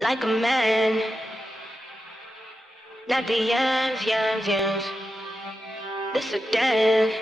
like a man. Not the yams, yams, yams. This sedan.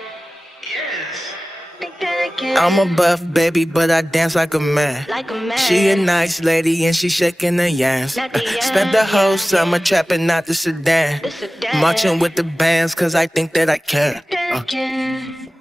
Think that I can. I'm a buff baby, but I dance like a man. like a man. She a nice lady and she shaking her yams. Not the yams, Spent the whole yams. summer trapping out the sedan. The sedan. Marching with the bands, cause I think that I can. I Uh, can.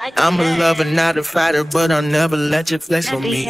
Like I'm a man. lover, not a fighter, but I'll never let you flex Not on the me.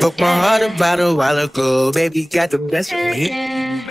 Broke my heart about a while ago, baby got the best of me.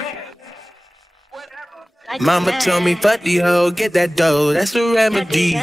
Mama told me, fuck the hoe, get that dough, that's the remedy.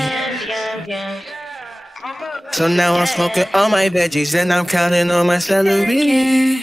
So now I'm smoking all my veggies and I'm counting on my celery.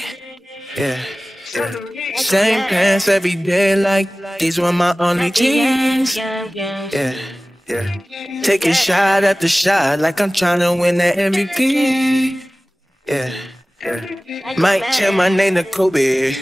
Yeah. yeah. Same pants every day, like these were my only jeans. Yeah, yeah. Taking shot after shot, like I'm trying to win that MVP. Yeah, yeah. Like Might man. my name to Kobe.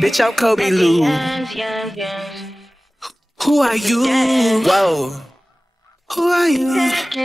Bitch, I'm Kobe Lou. Who are you? Whoa. Who are you?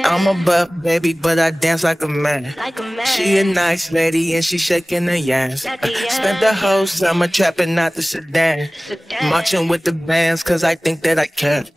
I'm a buff baby, but I dance like a man. Like a man. She a nice lady and she shaking her yams. Spent the whole summer trapping out the sedan. Sedan. Marching with the bands, cause I think that I can.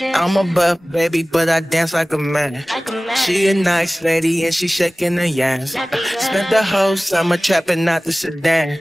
I'm a buff baby, but I dance like a man. A. She a nice lady and she shaking her yams. Spent the whole summer trapping out the sedan.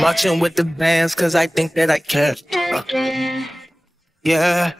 Marching with the bands, cause I think that I can. Yeah,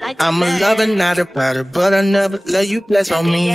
a I'm a lover, not a fighter, but I never let you bless on me.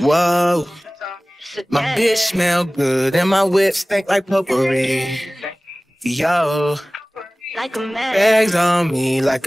Whoa. My bitch smell good and my whip stink like potpourri. Yo, Like a man. bags on me like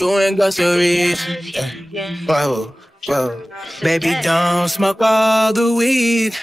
I'm doing groceries. Yams, yams, yams. Whoa, whoa. Baby, don't smoke all the weed.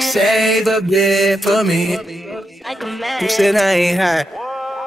Save a bit for me. Like a man. Who said I ain't hot?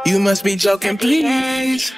You must be joking, please.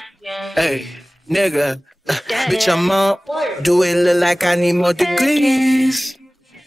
Hey, nigga. uh, Bitch, I'm on. Do it look like I need more degrees.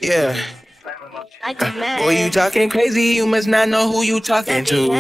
Yeah. Man. Boy, you talking crazy, you must not know who you talking to.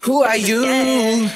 Who are you?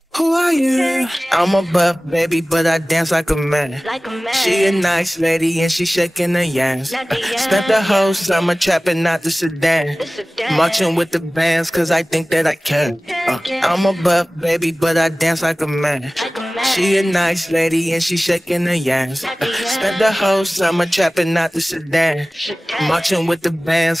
Who are you? I'm a buff baby, but I dance like a man. Like a man. She a nice lady and she shaking her yams. Spent the whole summer trapping out the sedan. The sedan. Marching with the bands, cause I think that I can. Uh, I'm a buff baby, but I dance like a man. Like a man. She a nice lady and she shaking her yams. Spent the whole summer trapping out the sedan. Sedan. Marching with the bands,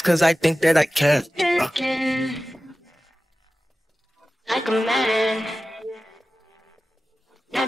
cause I think that I can. Uh, Like a man.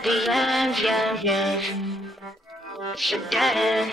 The yams, yams, yams. Sedan.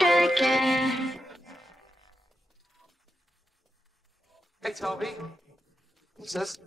Again. Hey, Tobi. Who's this?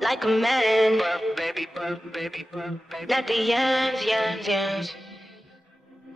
Like a man. buff baby, buff baby, buff baby. Not the yams, yams, yams.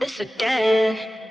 The sedan.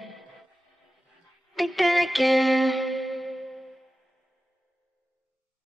Think I can.